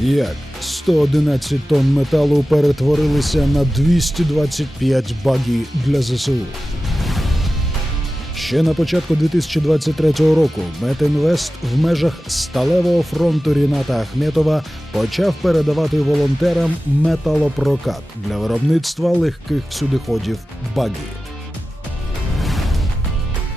Як 111 тонн металу перетворилися на 225 багі для ЗСУ. Ще на початку 2023 року Метінвест в межах сталевого фронту Ріната Ахметова почав передавати волонтерам металопрокат для виробництва легких всюдиходів багі.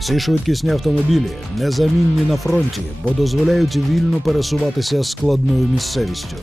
Ці швидкісні автомобілі незамінні на фронті, бо дозволяють вільно пересуватися складною місцевістю.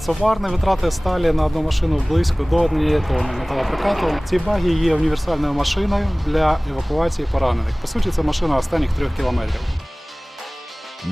Сумарні витрати сталі на одну машину близько до однієї тонни металопрокату. Ці баги є універсальною машиною для евакуації поранених. По суті, це машина останніх трьох кілометрів.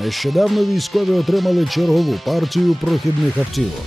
Нещодавно військові отримали чергову партію прохідних автівок.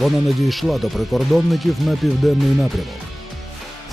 Вона надійшла до прикордонників на південний напрямок.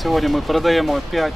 Сьогодні ми передаємо 5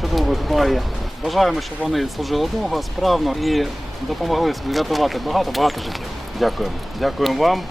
чудових багів. Бажаємо, щоб вони служили довго, справно і допомогли врятувати багато-багато життів. Дякуємо. Дякуємо вам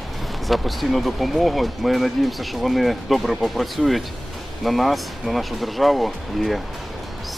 за постійну допомогу. Ми надіємося, що вони добре попрацюють на нас, на нашу державу. І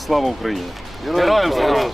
слава Україні! Героям слава!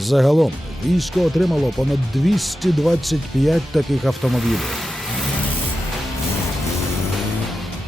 Загалом військо отримало понад 225 таких автомобілів.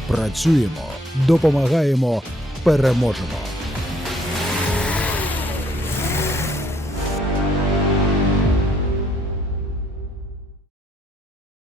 Працюємо, допомагаємо, переможемо.